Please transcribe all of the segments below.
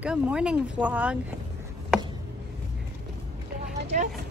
Good morning vlog.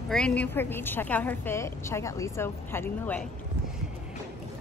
We're in Newport Beach. Check out her fit. Check out Lisa heading the way.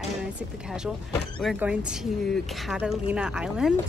I'm the casual. We're going to Catalina Island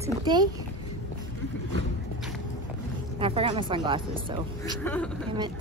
today. I forgot my sunglasses, so damn it.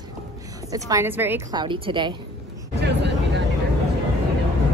It's fine. It's very cloudy today.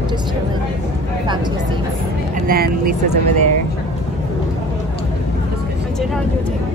Just chilling. Found two seats, and then Lisa's over there. Channel YouTube.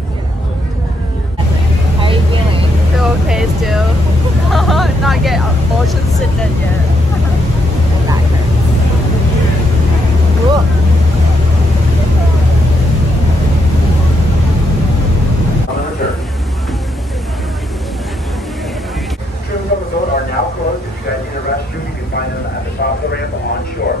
Restroom, you can find them at the top of the ramp on shore.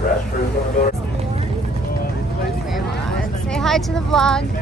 Restrooms on the boat. Okay. Say hi to the vlog.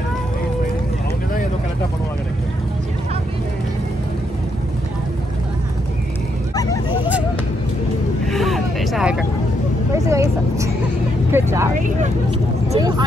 There's a hi girl. Where's Lisa? Good job. Lisa.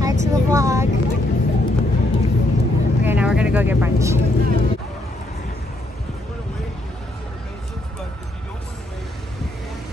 Hi to the vlog. Okay, now we're gonna go get brunch.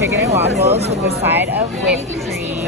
Chicken and waffles with a side of whipped cream.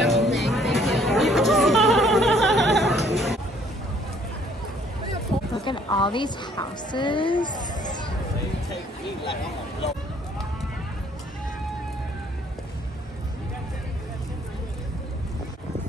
Look at all these houses.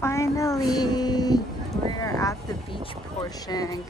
Finally, we're at the beach portion.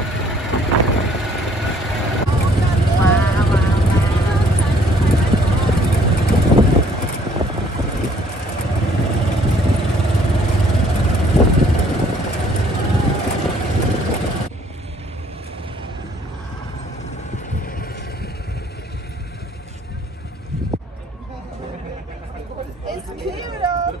Cute though.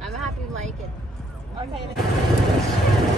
I'm happy you like it. Okay.